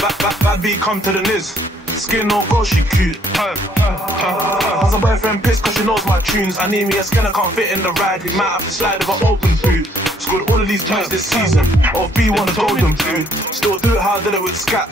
Bad, bad beat come to the niz. Skin no go, she cute. How's a boyfriend pissed cause she knows my tunes? I need me a skin, I can't fit in the ride. We might have to slide with an open boot. Scored all of these points this season. OFB won a golden boot. Still do it how I did it with Scat.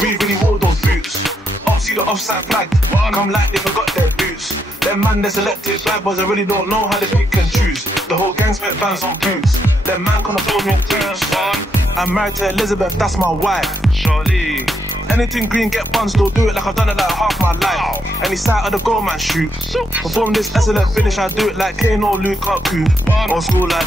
We really wore those boots. Off see the offside flag. Come like they forgot their boots. Them man they selected bad boys, I really don't know how they pick and choose. The whole gang spent bands on boots. Them man can't afford no boots. I'm married to Elizabeth, that's my wife. Surely. Anything green, get buns, still do it like I've done it like half my life. Any side of the goal, man, shoot. Perform this excellent finish, I do it like Kane or Lukaku. Old school like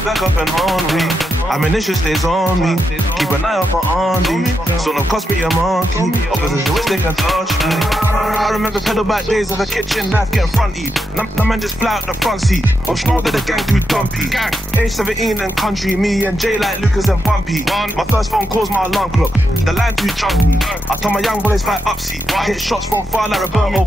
Bergkamp and Henry. Ammunition stays on me. Keep an eye out for Andy. So no cost me a monkey. Opposition which they can touch me. I remember pedal back days of a kitchen knife getting fronty. Now now man just fly out the front seat. Or know that the gang too dumpy. Gang. Age 17 and country, me and Jay like Lucas and Bumpy. My first phone calls my alarm clock. The line too jumpy. I tell my young boys fight upseat. I hit shots from far like Roberto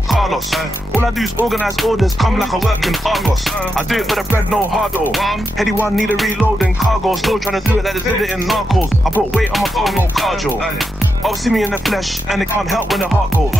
Carlos. All I do is organize orders, come like I work in Argos. I do it for the bread, no hard though. Headie One need a reload in cargo. Still trying to do it like they did it in Narcos. I put weight on my phone, no cardio. See me in the flesh, and they can't help when the heart goes.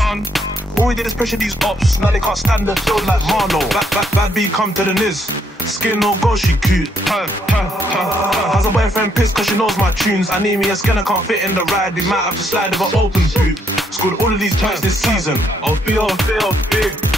All we did is pressure these ops, now they can't stand the flow like Marlo. Bad, bad, bad B come to the niz. Skin no go, she cute. How's a boyfriend pissed cause she knows my tunes? I need me a I can't fit in the ride. We might have to slide with an open boot. Scored all of these points this season. OFB, off B, OFB.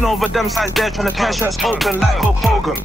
Been over them sides there trying to tear shirts open like Hulk Hogan.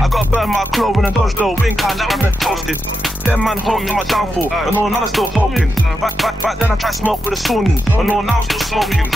I got burn my clothing and dodged the wink, I like I've been toasted. Them man home to my downfall, and no, now I'm still hoping. Back, back, back then I tried smoke with a Sunni, and no, now I'm still smoking.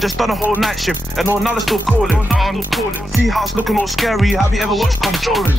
Just done a whole night shift, and no, now they're still calling. How it's looking all scary, have you ever watched Conjuring?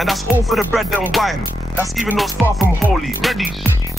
And that's all for the bread and wine, that's even though it's far from holy. Ready?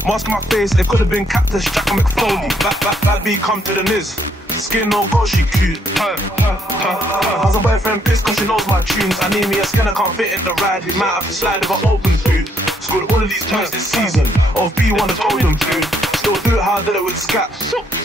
Mask on my face, it could have been Cactus Jack and Mick Foley. Back, back, back, B come to the niz. Skin go, she cute. How's a boyfriend pissed cause she knows my tunes? I need me a skin, I can't fit in the ride. We might have to slide with an open boot. Scored all of these points this season. OFB won a golden boot. Still do it how I did it with Scat.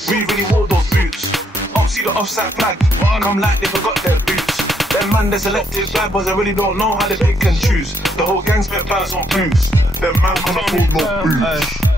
We really wore those boots. Up see the offside flag. Come like they forgot their boots. Them man they selected bad boys, I really don't know how they pick and choose. The whole gang spent bands on boots. Them man can't afford no boots.